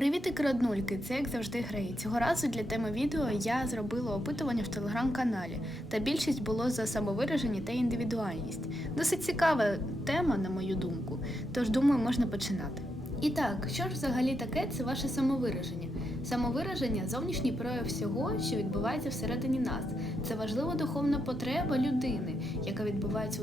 Привіт, роднульки! Це як завжди Грей. Цього разу для теми відео я зробила опитування в телеграм-каналі, та більшість було за самовираження та індивідуальність. Досить цікава тема, на мою думку, тож думаю, можна починати. І так, що ж взагалі таке це ваше самовираження? Самовираження зовнішній прояв всього, що відбувається всередині нас. Це важлива духовна потреба людини, яка відбувається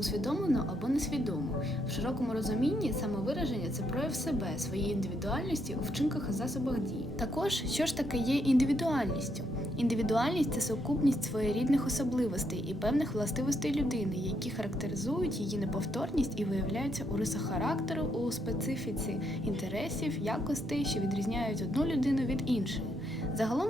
усвідомлено або несвідомо. В широкому розумінні самовираження це прояв себе, своєї індивідуальності у вчинках і засобах дії. Також що ж таке є індивідуальністю? Індивідуальність це сукупність своєрідних особливостей і певних властивостей людини, які характеризують її неповторність і виявляються у рисах характеру, у специфіці інтересів, якостей, що відрізняють одну людину від іншої. Загалом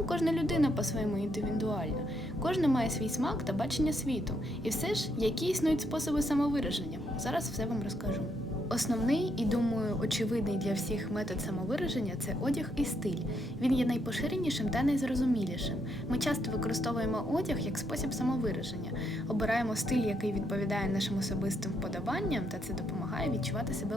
кожна людина по-своєму індивідуальна, кожна має свій смак та бачення світу. І все ж, які існують способи самовираження? Зараз все вам розкажу. Основний і думаю, очевидний для всіх метод самовираження це одяг і стиль. Він є найпоширенішим та найзрозумілішим. Ми часто використовуємо одяг як спосіб самовираження, обираємо стиль, який відповідає нашим особистим вподобанням, та це допомагає відчувати себе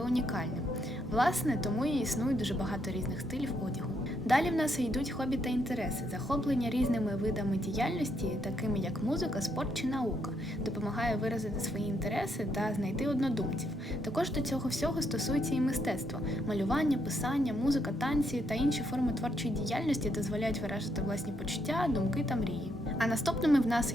унікальним. Власне, тому і існує дуже багато різних стилів одягу. Далі в нас йдуть хобі та інтереси, захоплення різними видами діяльності, такими як музика, спорт чи наука, допомагає виразити свої інтереси та знайти однодумців. Також до цього всього стосується і мистецтво, малювання, писання, музика, танці та інші форми творчої діяльності дозволяють виражати власні почуття, думки та мрії. А наступними в нас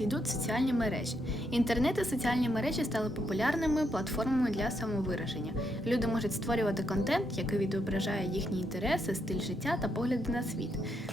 йдуть соціальні мережі. Інтернет і соціальні мережі стали популярними платформами для самовираження. Люди можуть створювати контент, який відображає їхні інтереси, стиль життя та погляди на світ.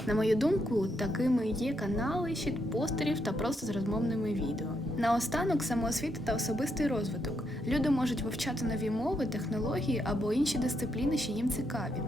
На мою думку, такими є канали, щит постерів та просто з розмовними відео. Наостанок самоосвіта та особистий розвиток. Люди можуть вивчати нові мови, технології або інші дисципліни, що їм цікаві.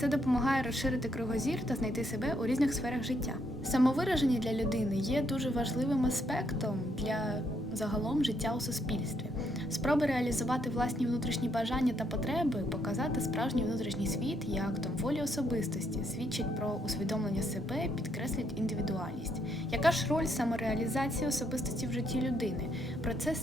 Це допомагає розширити кругозір та знайти себе у різних сферах життя. Самовираження для людини є дуже важливим аспектом для загалом життя у суспільстві. Спроби реалізувати власні внутрішні бажання та потреби, показати справжній внутрішній світ є актом волі особистості, свідчить про усвідомлення себе, підкреслюють індивідуальність. Яка ж роль самореалізації особистості в житті людини? Процес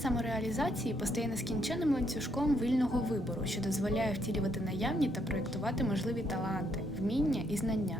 самореалізації постає нескінченним ланцюжком вільного вибору, що дозволяє втілювати наявні та проєктувати можливі таланти, вміння і знання.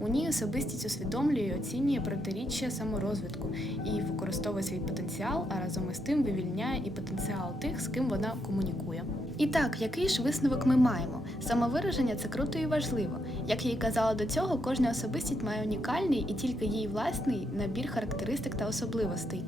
У ній особистість усвідомлює і оцінює протиріччя саморозвитку і використовує свій потенціал, а разом із тим вивільняє і потенціал тих, з ким вона комунікує. І так, який ж висновок ми маємо? Самовираження це круто і важливо. Як я й казала до цього, кожна особистість має унікальний і тільки їй власний набір характеристик та особливостей,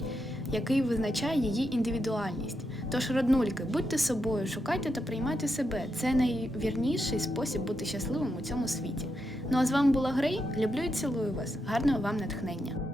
який визначає її індивідуальність. Тож, роднульки, будьте собою, шукайте та приймайте себе. Це найвірніший спосіб бути щасливим у цьому світі. Ну а з вами була Грей. Люблю і цілую вас. Гарного вам натхнення!